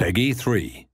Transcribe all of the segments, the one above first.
PEGI 3.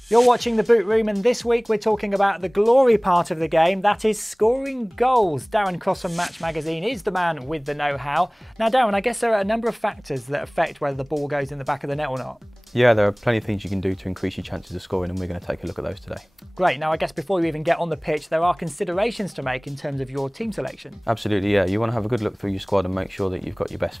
You're watching The Boot Room, and this week we're talking about the glory part of the game that is scoring goals. Darren Cross from Match Magazine is the man with the know how. Now, Darren, I guess there are a number of factors that affect whether the ball goes in the back of the net or not. Yeah, there are plenty of things you can do to increase your chances of scoring, and we're going to take a look at those today. Great. Now, I guess before you even get on the pitch, there are considerations to make in terms of your team selection. Absolutely, yeah. You want to have a good look through your squad and make sure that you've got your best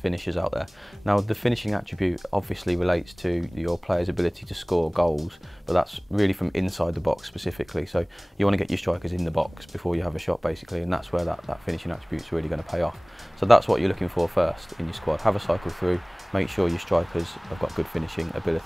finishers out there. Now, the finishing attribute obviously relates to your player's ability to score goals, but that's really from inside the box specifically. So you want to get your strikers in the box before you have a shot, basically, and that's where that, that finishing attribute is really going to pay off. So that's what you're looking for first in your squad. Have a cycle through, make sure your strikers have got good finishing ability.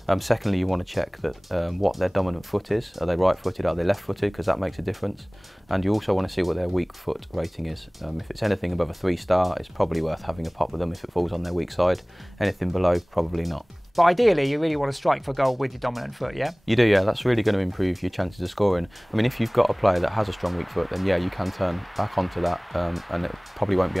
Um, secondly, you want to check that um, what their dominant foot is. Are they right-footed? Are they left-footed? Because that makes a difference. And you also want to see what their weak foot rating is. Um, if it's anything above a three-star, it's probably worth having a pop with them if it falls on their weak side. Anything below, probably not. But ideally, you really want to strike for goal with your dominant foot, yeah? You do, yeah. That's really going to improve your chances of scoring. I mean, if you've got a player that has a strong weak foot, then yeah, you can turn back onto that, um, and it probably won't be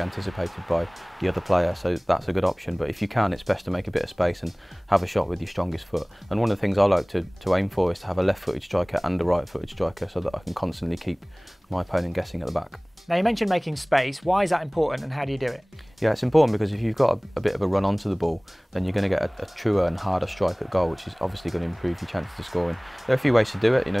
anticipated by the other player. So that's a good option. But if you can, it's best to make a bit of space and have a shot with your strongest foot. And one of the things I like to, to aim for is to have a left-footed striker and a right-footed striker, so that I can constantly keep my opponent guessing at the back. Now, you mentioned making space. Why is that important and how do you do it? Yeah, it's important because if you've got a, a bit of a run onto the ball, then you're going to get a, a, truer and harder strike at goal, which is obviously going to improve your chances of scoring. There are a few ways to do it. You know,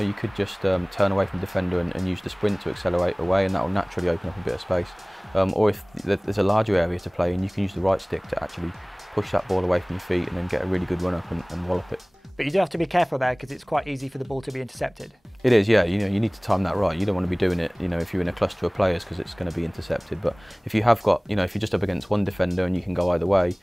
you could just um, turn away from the defender and, and, use the sprint to accelerate away, and that will naturally open up a bit of space. Um, or if there's a larger area to play, and you can use the right stick to actually push that ball away from your feet and then get a really good run up and, and wallop it. But you do have to be careful there because it's quite easy for the ball to be intercepted. It is, yeah. You know, you need to time that right. You don't want to be doing it, you know, if you're in a cluster of players because it's going to be intercepted. But if you have got, you know, if you're just up against one defender and you can go either way,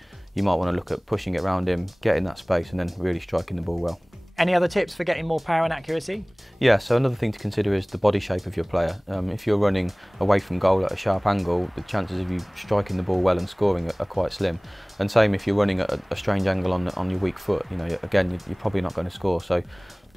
you might want to look at pushing it around him, getting that space, and then really striking the ball well. Any other tips for getting more power and accuracy? Yeah, so another thing to consider is the body shape of your player. Um, if you're running away from goal at a sharp angle, the chances of you striking the ball well and scoring are, quite slim. And same if you're running at a, strange angle on, on your weak foot, you know, again, you're probably not going to score. So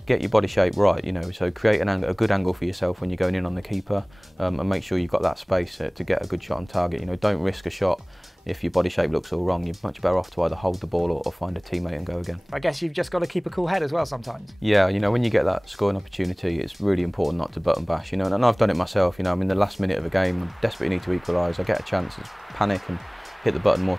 get your body shape right, you know, so create an angle, a good angle for yourself when you're going in on the keeper um, and make sure you've got that space to get a good shot on target. You know, don't risk a shot if your body shape looks all wrong. You're much better off to either hold the ball or, or find a teammate and go again. I guess you've just got to keep a cool head as well sometimes. Yeah, you know, when you get that scoring opportunity, it's really important not to button bash, you know, and I've done it myself, you know, I'm in the last minute of a game, I desperately need to equalise, I get a chance, it's panic and hit the button more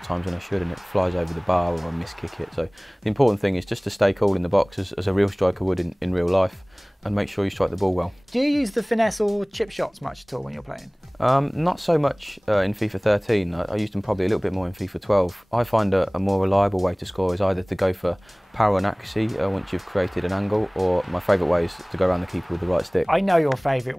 times than I should and it flies over the bar or I miss kick it. So the important thing is just to stay cool in the box as, as a real striker would in, in real life and make sure you strike the ball well. Do you use the finesse or chip shots much at all when you're playing? Um, not so much uh, in FIFA 13. I, I, used them probably a little bit more in FIFA 12. I find a, a more reliable way to score is either to go for power and accuracy uh, once you've created an angle, or my favourite way is to go around the keeper with the right stick. I know your favourite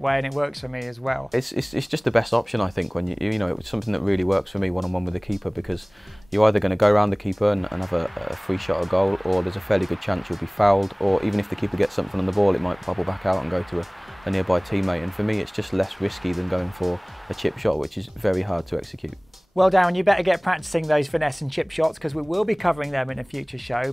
way, and it works for me as well. It's, it's, it's just the best option, I think. When you you know it's something that really works for me one on one with the keeper because you're either going to go around the keeper and, and have a, a, free shot or goal, or there's a fairly good chance you'll be fouled, or even if the keeper gets something on the ball, it might bubble back out and go to a, a nearby teammate. And for me, it's just less risky than going for a chip shot, which is very hard to execute. Well, Darren, you better get practicing those finesse and chip shots because we will be covering them in a future show.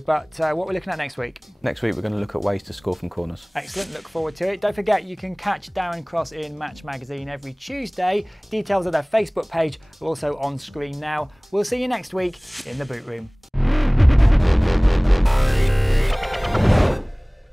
But uh, what we're looking at next week? Next week, we're going to look at ways to score from corners. Excellent. Look forward to it. Don't forget, you can catch Darren Cross in Match Magazine every Tuesday. Details of their Facebook page are also on screen now. We'll see you next week in the boot room.